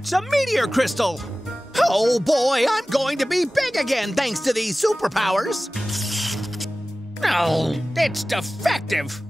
That's a meteor crystal. Oh boy, I'm going to be big again thanks to these superpowers. No, it's defective.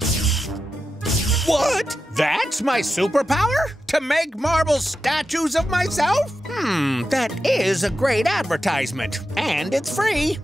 What? That's my superpower? To make marble statues of myself? Hmm, that is a great advertisement. And it's free.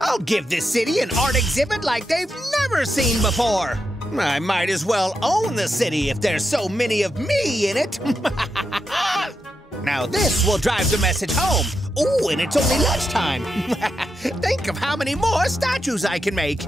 I'll give this city an art exhibit like they've never seen before. I might as well own the city if there's so many of me in it. now this will drive the message home. Ooh, and it's only lunchtime. Think of how many more statues I can make.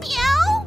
Meow.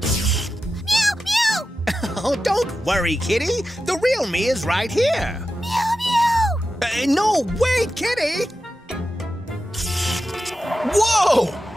Meow, meow. Oh, don't worry, Kitty. The real me is right here. Meow, meow. Uh, no, wait, Kitty. Whoa!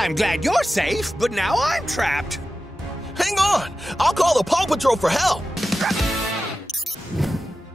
I'm glad you're safe, but now I'm trapped. Hang on! I'll call the Paw Patrol for help!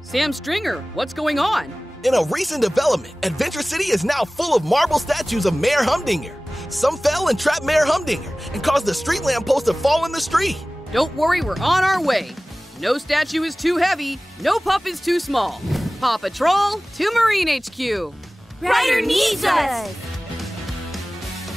Sam Stringer, what's going on? In a recent development, Adventure City is now full of marble statues of Mayor Humdinger. Some fell and trapped Mayor Humdinger and caused the street lamp post to fall in the street. Don't worry, we're on our way. No statue is too heavy, no pup is too small. Paw Patrol to Marine HQ. Ryder needs us.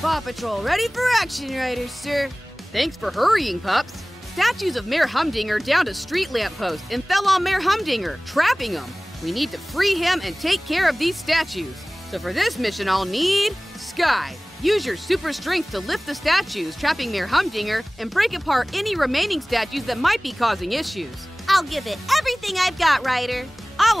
Paw Patrol, ready for action, Ryder, sir. Thanks for hurrying, pups. Statues of Mayor Humdinger downed a street lamppost and fell on Mayor Humdinger, trapping him. We need to free him and take care of these statues. So for this mission, I'll need Sky. Use your super strength to lift the statues trapping Mayor Humdinger and break apart any remaining statues that might be causing issues. I'll give it everything I've got, Ryder. I'll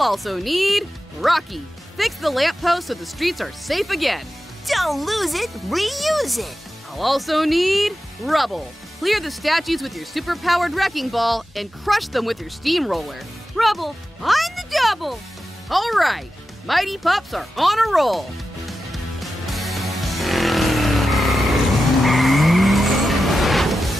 also need Rocky. Fix the lamppost so the streets are safe again. Don't lose it, reuse it. I'll also need Rubble. Clear the statues with your super-powered wrecking ball and crush them with your steamroller. Rubble, on the double. All right, Mighty Pups are on a roll.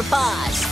Arf! Power Paws!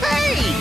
Hey!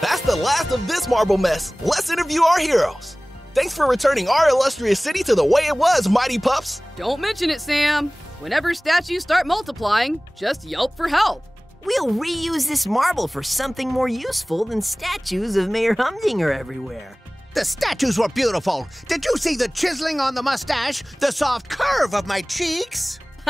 That's the last of this marble mess. Let's interview our heroes. Thanks for returning our illustrious city to the way it was, Mighty Pups. Don't mention it, Sam. Whenever statues start multiplying, just yelp for help. We'll reuse this marble for something more useful than statues of Mayor Humdinger everywhere. The statues were beautiful. Did you see the chiseling on the mustache? The soft curve of my cheeks?